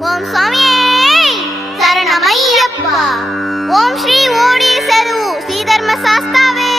ஓம் சுவாமியே! சரணமையப்பா! ஓம் ஸ்ரீ ஓடி சதுவு ஸ்ரீதர்ம சாஸ்தாவே!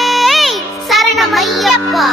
சரணமையப்பா!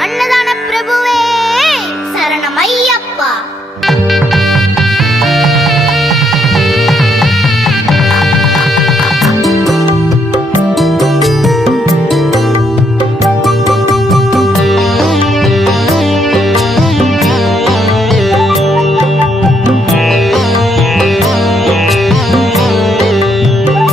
அன்னதான பிரபுவே!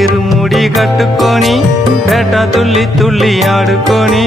కట్టు ముడి కట్టుకొని పేట తుల్లి తుల్లి ఆడుకొని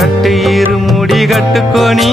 కట్టు ముడి కట్టుకొని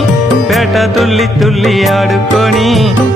పేట తుల్లి తుల్లి ఆడుకొని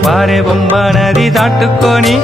పారే బొమ్మ నది దాటుకొని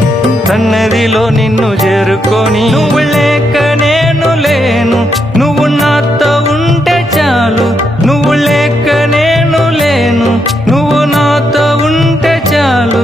సన్నదిలో నిన్ను చేరుకొని. నువ్వు లేక నేను లేను నువ్వు నాతో ఉంటే చాలు. నువ్వు లేక నేను లేను నువ్వు నాతో ఉంటే చాలు.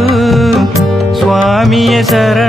స్వామియే శరణ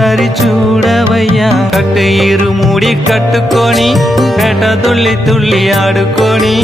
ఒకసారి చూడవయ్యా కట్టు ఇరుముడి కట్టుకొని పేట తుల్లి తుల్లి ఆడుకొని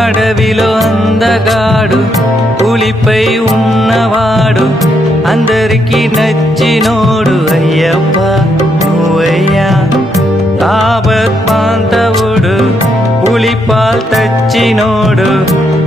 అడవిలో అందగాడు పులిపై ఉన్నవాడు అందరికీ నచ్చినోడు అయ్యప్ప నువ్వయ్యా. తాపత్మాంతవుడు పులిపాల్ తచ్చినోడు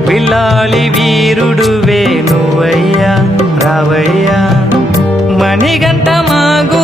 పిల్లాలి వీరుడువే నువ్వయ్యా రావయ్యా. మణిగంట మాగు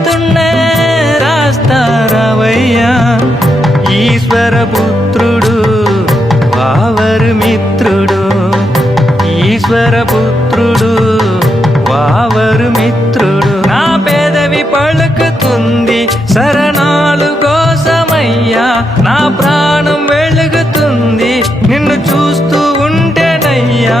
ప్రాణం వెలుగుతుంది. నిన్ను చూస్తూ ఉంటేనయ్యా.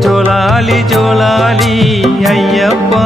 జోలాలి జోలాలి అయ్యప్ప.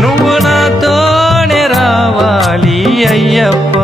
నువ్వు నాతోనే రావాలి అయ్యప్ప.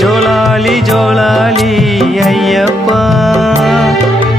జోలాలి జోలాలి అయ్యప్ప.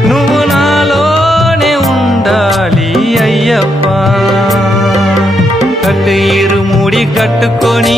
నువ్వు నాలోనే ఉండాలి అయ్యప్ప. ఇరుముడి కట్టుకొని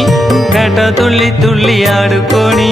గట తుల్లి తుల్లి ఆడుకొని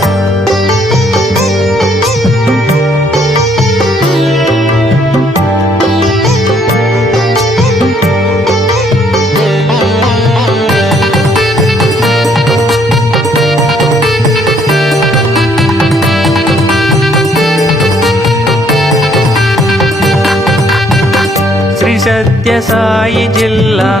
సత్యసాయి సత్య సాయి జిల్లా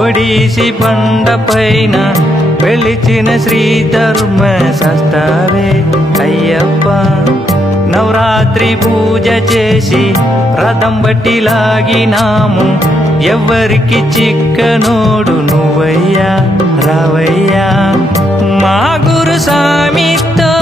ఒడిసి బండ పైన వెలిచిన శ్రీ ధర్మ సస్తావే. అయ్యప్ప నవరాత్రి పూజ చేసి రథం బట్టి లాగినాము. ఎవరికి చిక్కనోడు నువ్వయ్యా రావయ్యా. మా గురు సామితో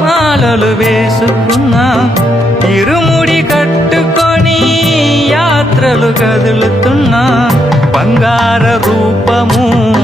మాలలు వేసుకున్నా. కదులుతున్నా బంగార రూపము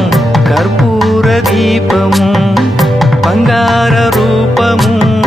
కర్పూర దీపము. బంగార రూపము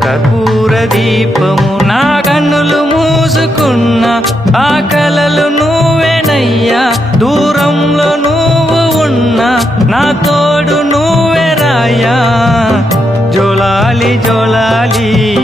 కర్పూర దీపము. నా కన్నులు మూసుకున్న ఆ కలలు నువ్వేనయ్యా. దూరంలో నువ్వు ఉన్నా నా తోడు నువ్వే రాయా. జోలాలి జోలాలి.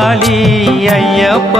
జోలాలి అయ్యప్ప.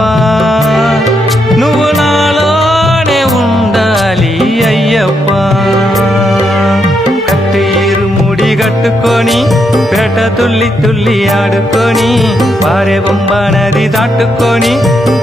నువ్వు నాలోనే ఉండాలి అయ్యప్ప. కట్టు ఇరుముడి కట్టుకొని పెట తుల్లి తుల్లి ఆడుకొని పారే బొమ్మ నది దాటుకొని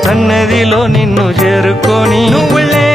సన్నదిలో నిన్ను చేరుకొని నువ్వులే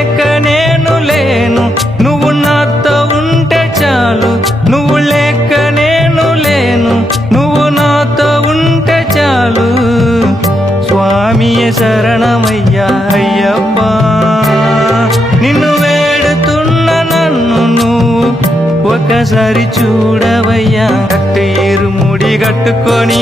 ఒక్కసారి చూడవయ్యా. కట్టి ఇరుముడి కట్టుకొని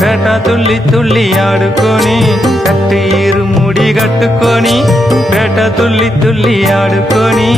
పేట తుల్లి తుల్లి ఆడుకొని కట్టి ఇరుముడి కట్టుకొని పేట తుల్లి తుల్లి ఆడుకొని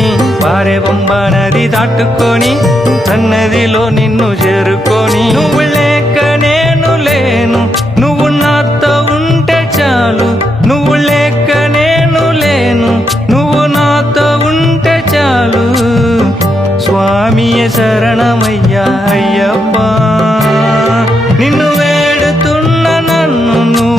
పారే బొమ్మ నది దాటుకొని సన్నదిలో నిన్ను చేరుకొని. నువ్వు లేక నేను లేను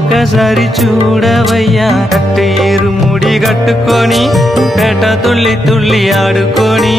ఒకసారి చూడవయ్యా. కట్టి ఇరుముడి కట్టుకొని పెట తుల్లి తుల్లి ఆడుకొని.